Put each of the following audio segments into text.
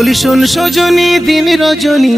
বলি শোন সজনী, দিন রজনী।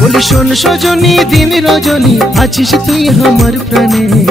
বলি শোন সজনী, দিন রজনী, আছিস তুই আমার প্রাণে।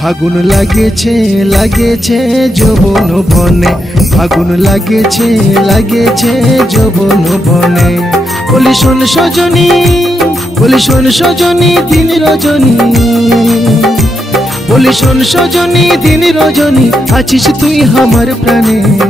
ফাগুন লাগেছে লাগেছে যৌবন বনে। ফাগুন লাগেছে লাগেছে যৌবন বনে। বলি শোন সজনী, বলি শোন সজনী, দিন রজনী। বলি শোন সজনী, দিন রজনী, আছিস তুই আমার প্রাণে।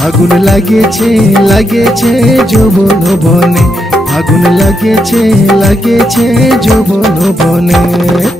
ফাগুন লাগেছে লাগেছে যৌবন বনে। আগুন লাগেছে লাগেছে যৌবন বনে।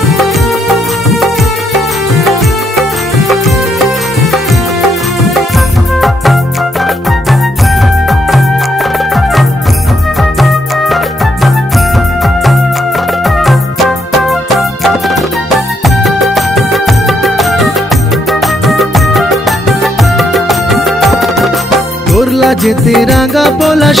লাজেতে রাঙা পলাশ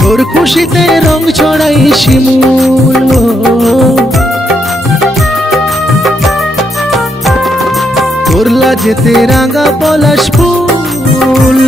তোর খুশিতে রং ছড়াই শিমুল তোর লাজেতে রাঙা পলাশ ফুল।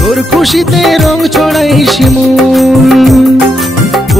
তোর খুশিতে রং ছড়াই শিমুল।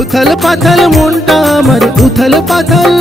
উথাল পাথাল মনটা আমার, উথাল পাথাল।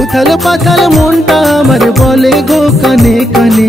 উথাল পাথাল মনটা আমার বলে গো কানে কানে।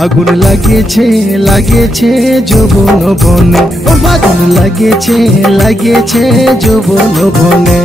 ফাগুন লাগেছে লাগেছে যৌবন বনে। ও ফাগুন লাগেছে লাগেছে যৌবন বনে।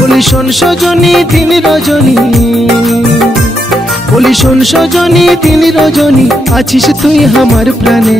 বলি শোন সজনী, তিন রজনী। বলি শোন সজনী, তিন রজনী, আছিস তুই আমার প্রাণে।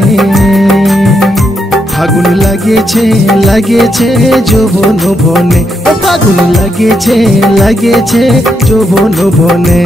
ফাগুন লাগেছে লাগেছে যৌবন বনে। ও ফাগুন লাগেছে লাগেছে যৌবন বনে।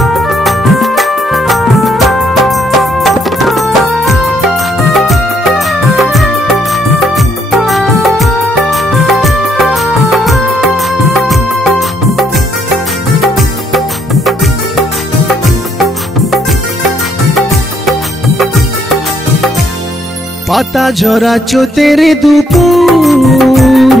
পাতা ঝরা চোতের দুপুর।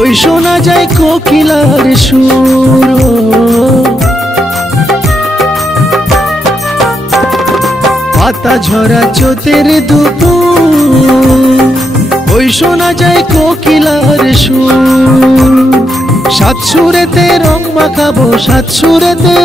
ওই শোনা যায় কোকিলার সুর। পাতা ঝরা চোতের দুপুর। ওই শোনা যায় কোকিলার সুর। সাত সুরেতে রং মাখাবো, সাত সুরেতে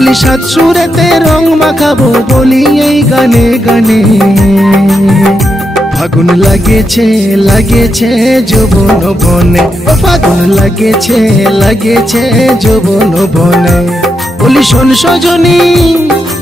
বলি, সাত সুরেতে রং মাখাবো বলি এই গানে গানে। ফাগুন লাগেছে লাগেছে যৌবন বনে। ফাগুন লাগেছে লাগেছে যৌবন বনে। বলি, শোন সজনী,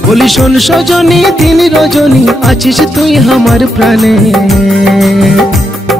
বলি, শোন সজনী তিন রজনী, আছিস তুই আমার প্রাণে।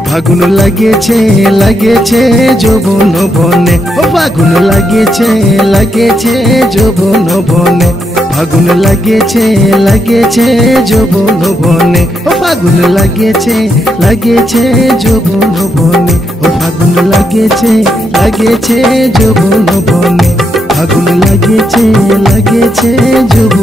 ফাগুন লাগেছে লাগেছে যৌবন বনে। ফাগুন লাগেছে লাগেছে যৌবন বনে। ফাগুন লাগেছে লাগেছে যৌবন বনে। ও ফাগুন লাগেছে লাগেছে যৌবন বনে। ও ফাগুন লাগেছে লাগেছে যৌবন বনে। ফাগুন লাগেছে লাগেছে বনে